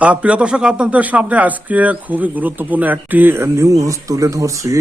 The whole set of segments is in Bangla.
প্রিয় দর্শক, আপনাদের সামনে আজকে খুবই গুরুত্বপূর্ণ একটি নিউজ তুলে ধরছি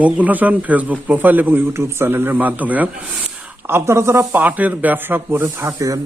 মকবুল হাসান ফেসবুক প্রোফাইল এবং ইউটিউব চ্যানেলের মাধ্যমে। আপনারা যারা পাটের ব্যবসা করে থাকেন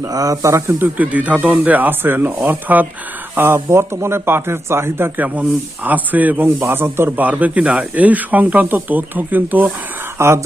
তারা কিন্তু একটি দ্বিধাদ্বন্দ্বে আছেন। অর্থাৎ বর্তমানে পাটের চাহিদা কেমন আছে এবং বাজার দর বাড়বে কিনা, এই সংক্রান্ত তথ্য কিন্তু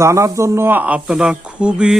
জানার জন্য আপনারা খুবই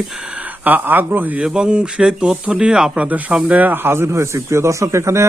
আগ্রহী এবং সেই তথ্য নিয়ে আপনাদের সামনে হাজির হয়েছি। প্রিয় দর্শক এখানে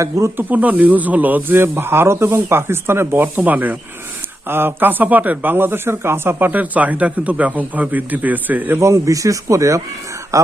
এক গুরুত্বপূর্ণ নিউজ হলো যে ভারত এবং পাকিস্তানে বর্তমানে আহ, কাঁচা পাটের বাংলাদেশের কাঁচা পাটের চাহিদা কিন্তু ব্যাপকভাবে বৃদ্ধি পেয়েছে এবং বিশেষ করে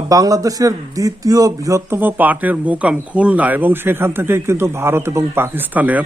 বাংলাদেশের দ্বিতীয় বৃহত্তম পাটের মোকাম খুলনা এবং সেখান থেকেই কিন্তু ভারত এবং পাকিস্তানে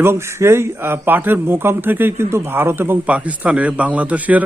এবং সেই পাটের মোকাম থেকেই কিন্তু ভারত এবং পাকিস্তানে বাংলাদেশের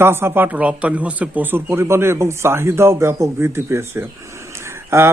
কাঁচা পাট রপ্তানি হচ্ছে প্রচুর পরিমাণে এবং চাহিদাও ব্যাপক বৃদ্ধি পেয়েছে।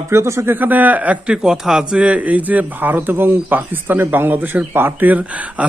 প্রিয় দর্শক, এখানে একটি কথা যে এই যে ভারত এবং পাকিস্তানে বাংলাদেশের পাটের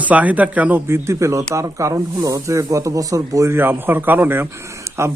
চাহিদা কেন বৃদ্ধি পেল, তার কারণ হলো যে গত বছর বৈরী আবহাওয়ার কারণে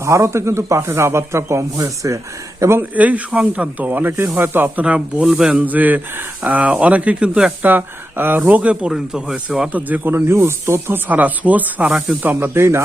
ভারতে কিন্তু পাটের আবাদটা কম হয়েছে। এবং এই সংক্রান্ত অনেকেই হয়তো আপনারা বলবেন যে অনেকেই কিন্তু একটা রোগে পরিণত হয়েছে। অর্থাৎ যে কোনো নিউজ তথ্য ছাড়া সোর্স ছাড়া কিন্তু আমরা দেই না।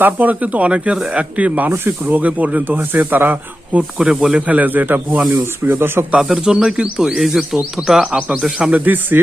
তারপরে কিন্তু অনেকের একটি মানসিক রোগে পরিণত হয়েছে। তারা হুট করে বলে ফেলে যে এটা ভুয়া নিউজ প্রিয় দর্শক, তাদের জন্যই কিন্তু এই যে তথ্যটা আপনাদের সামনে দিচ্ছি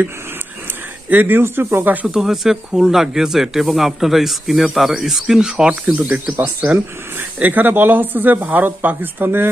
এই নিউজটি প্রকাশিত হয়েছে খুলনা গেজেট এবং আপনারা স্ক্রিনে তার স্ক্রিনশট কিন্তু দেখতে পাচ্ছেন। এখানে বলা হচ্ছে যে ভারত পাকিস্তানে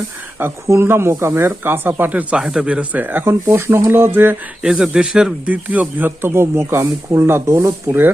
খুলনা মোকামের কাঁচা পাটের চাহিদা বেড়েছে। এখন প্রশ্ন হলো যে এই যে দেশের দ্বিতীয় বৃহত্তম মোকাম খুলনা দৌলতপুরে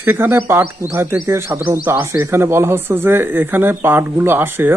সেখানে পাট কোথায় থেকে সাধারণত আসে? এখানে বলা হচ্ছে যে এখানে পাটগুলো আসে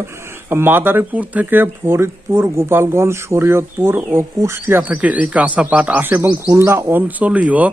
মাদারীপুর থেকে ফরিদপুর, গোপালগঞ্জ, শরীয়তপুর ও কুষ্টিয়া থেকে এই কাঁচা পাট আসে এবং খুলনা অঞ্চলীয়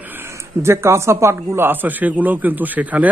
যে কাঁচা পাটগুলো আছে সেগুলো কিন্তু সেখানে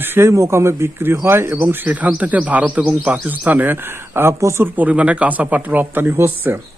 সেই মোকামে বিক্রি হয় এবং সেখান থেকে ভারত এবং পাকিস্তানে প্রচুর পরিমাণে কাঁচা পাট রপ্তানি হচ্ছে।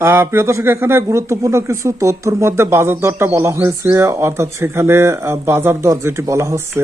প্রিয় দর্শক, এখানে গুরুত্বপূর্ণ কিছু তথ্যের মধ্যে বাজার দরটা বলা হয়েছে, অর্থাৎ সেখানে বাজার দর যেটি বলা হচ্ছে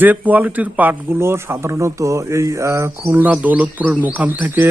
যে কোয়ালিটির পাটগুলো সাধারণত এই খুলনা দৌলতপুরের মোকাম থেকে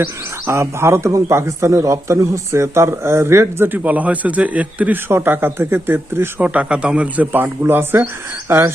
ভারত এবং পাকিস্তানে রপ্তানি হচ্ছে, তার রেট যেটি বলা হয়েছে যে একত্রিশশো টাকা থেকে তেত্রিশশো টাকা দামের যে পাটগুলো আছে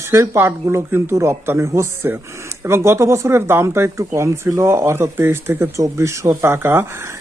সেই পাটগুলো কিন্তু রপ্তানি হচ্ছে। এবং গত বছরের দামটা একটু কম ছিল, অর্থাৎ তেইশ থেকে চব্বিশশো টাকা,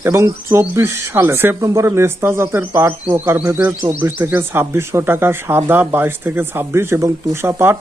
এবং চব্বিশ সালে সেপ্টেম্বরে মেস্তা জাতের পাট, প্রকারভেদে চব্বিশ থেকে ছাব্বিশশো টাকা, সাদা বাইশ থেকে ছাব্বিশ এবং তুষা পাট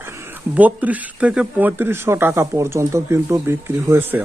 বত্রিশ থেকে পঁয়ত্রিশশো টাকা পর্যন্ত কিন্তু বিক্রি হয়েছে।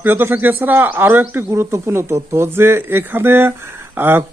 প্রিয় দর্শক, এছাড়া আরও একটি গুরুত্বপূর্ণ তথ্য যে এখানে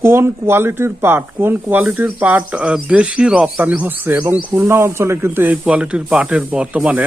কোন কোয়ালিটির পাট, কোন কোয়ালিটির পাট বেশি রপ্তানি হচ্ছে এবং খুলনা অঞ্চলে কিন্তু এই কোয়ালিটির পাটের বর্তমানে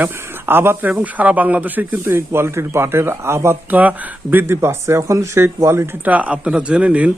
আবাদটা এবং সারা বাংলাদেশে কিন্তু এই কোয়ালিটির পাটের আবাদটা বৃদ্ধি পাচ্ছে। এখন সেই কোয়ালিটিটা আপনারা জেনে নিন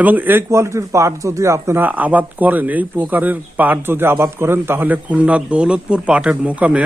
এবং এই কোয়ালিটির পাট যদি আপনারা আবাদ করেন, এই প্রকারের পাট যদি আবাদ করেন, তাহলে খুলনা দৌলতপুর পাটের মোকামে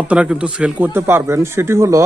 আপনারা কিন্তু সেল করতে পারবেন। সেটি হলো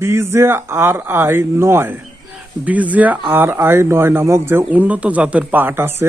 বিজে আর আই নয়। বিজে আর আই নয় নামক যে উন্নত জাতের পাট আছে,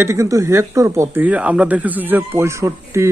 এটি কিন্তু হেক্টর প্রতি। আমরা দেখেছি যে পঁয়ষট্টি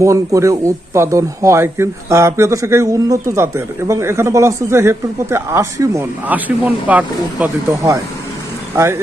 মন করে উৎপাদন হয় কিন্তু প্রিয় দর্শক, এই উন্নত জাতের। এবং এখানে বলা হচ্ছে যে হেক্টর প্রতি আশি মন আশি মন পাট উৎপাদিত হয়।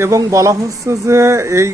এবং বলা হচ্ছে যে এই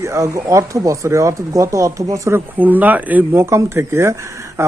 অর্থ বছরে, অর্থাৎ গত অর্থ বছরে খুলনা এই মোকাম থেকে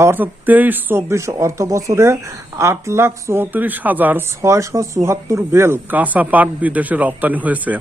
অর্থাৎ তেইশ, চব্বিশ অর্থ বছরে আট লাখ চৌত্রিশ হাজার ছয়শো চুয়াত্তর বেল কাঁচা পাট বিদেশে রপ্তানি হয়েছে।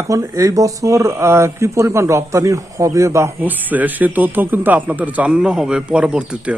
এখন এই বছর কি পরিমাণ রপ্তানি হবে বা হচ্ছে সে তথ্য কিন্তু আপনাদের জানানো হবে পরবর্তীতে।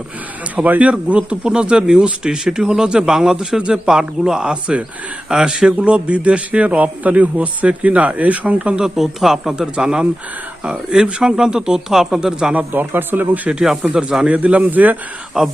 সবাই, এর গুরুত্বপূর্ণ যে নিউজটি, সেটি হলো যে বাংলাদেশের যে পাটগুলো আছে সেগুলো বিদেশে রপ্তানি হচ্ছে কিনা, এই সংক্রান্ত তথ্য আপনাদের জানান এই সংক্রান্ত তথ্য আপনাদের জানার দরকার ছিল এবং সেটি আপনাদের জানিয়ে দিলাম যে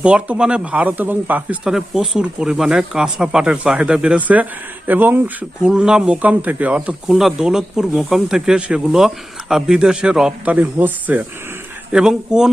বর্তমানে ভারত এবং পাকিস্তানে প্রচুর পরিমাণে কাঁচা পাটের চাহিদা বেড়েছে এবং খুলনা মোকাম থেকে, অর্থাৎ খুলনা দৌলতপুর মোকাম থেকে সেগুলো বিদেশে রপ্তানি হচ্ছে। এবং কোন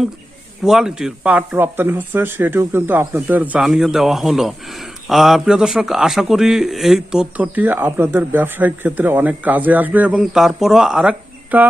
কোয়ালিটির পাট রপ্তানি হচ্ছে সেটিও কিন্তু আপনাদের জানিয়ে দেওয়া হলো। প্রিয় দর্শক, আশা করি এই তথ্যটি আপনাদের ব্যবসায়িক ক্ষেত্রে অনেক কাজে আসবে এবং তারপরও আরেকটা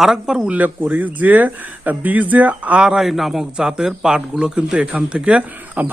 আরেকবার উল্লেখ করি যে বিজে আর আই নামক জাতের পাটগুলো কিন্তু এখান থেকে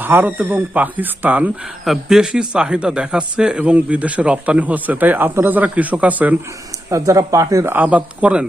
ভারত এবং পাকিস্তান বেশি চাহিদা দেখাচ্ছে এবং বিদেশে রপ্তানি হচ্ছে। তাই আপনারা যারা কৃষক আছেন, যারা পাটের আবাদ করেন,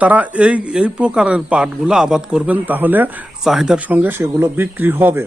তারা এই এই প্রকারের পাটগুলো আবাদ করবেন, তাহলে চাহিদার সঙ্গে সেগুলো বিক্রি হবে।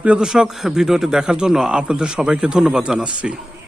প্রিয় দর্শক, ভিডিওটি দেখার জন্য আপনাদের সবাইকে ধন্যবাদ জানাচ্ছি।